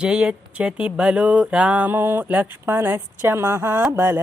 जयत्यति बलो रामो लक्ष्मणश्च महाबल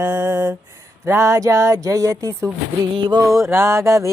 राजा जयति सुग्रीवो राघवेनाभिपालिता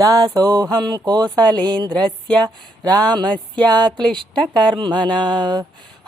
दासोऽहं कोसलेन्द्रस्य रामस्याक्लिष्टकर्मणा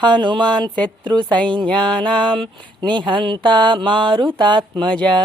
हनुमान् शत्रुसैन्यानां निहन्ता मारुतात्मजा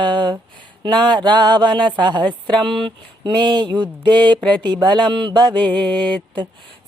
न रावणसहस्रं मे युद्धे प्रतिबलं भवेत्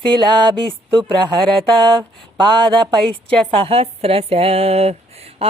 शिलाभिस्तु प्रहरत पादपैश्च सहस्रश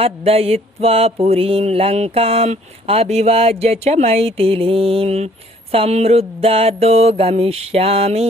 अर्दयित्वा पुरीं लङ्काम् अभिवाज्य च मैथिलीं समृद्धार्दो गमिष्यामि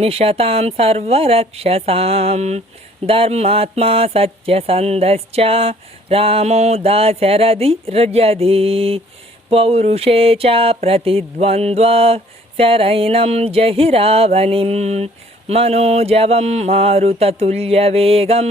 मिषतां सर्वरक्षसां धर्मात्मा सत्यसन्धश्च रामो दाशरथि रजति पौरुषे च प्रतिद्वन्द्व शरैनं जहि रावणिं मनोजवं मारुततुल्यवेगं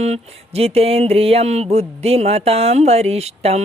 जितेन्द्रियं बुद्धिमतां वरिष्ठं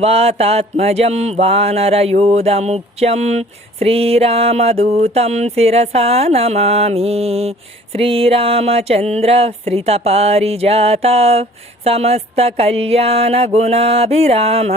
వాతాత్మజం వానరయూధముఖ్యం. శ్రీరామదూతం శిరసా నమామి. శ్రీరామచంద్ర శ్రితపారిజాత. సమస్తకల్యాణగుణాభిరామ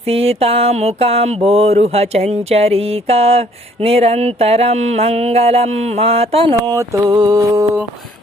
సీతాముకాంబోరుహచంచరీక నిరంతరం మంగళం మాతనోతు.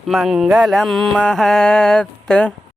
మంగళం మహత్.